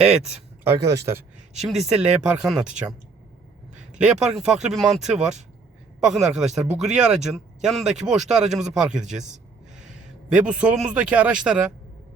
Evet arkadaşlar. Şimdi size L Park anlatacağım. L Park'ın farklı bir mantığı var. Bakın arkadaşlar bu gri aracın yanındaki boşta aracımızı park edeceğiz. Ve bu solumuzdaki araçlara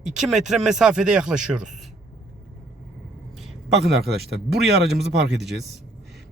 2 metre mesafede yaklaşıyoruz. Bakın arkadaşlar buraya aracımızı park edeceğiz.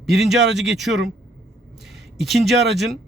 Birinci aracı geçiyorum. İkinci aracın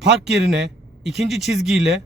park yerine ikinci çizgiyle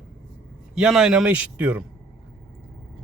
yan aynamı eşitliyorum.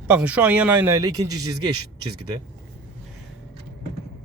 Bakın şu an yan aynayla ikinci çizgi eşit çizgide.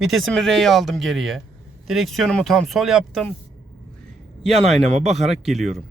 Vitesimi R'ye aldım geriye. Direksiyonumu tam sol yaptım. Yan aynama bakarak geliyorum.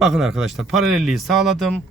Bakın arkadaşlar paralelliği sağladım.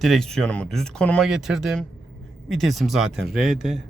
Direksiyonumu düz konuma getirdim. Vitesim zaten R'de.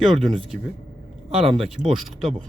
Gördüğünüz gibi aramdaki boşluk da bu.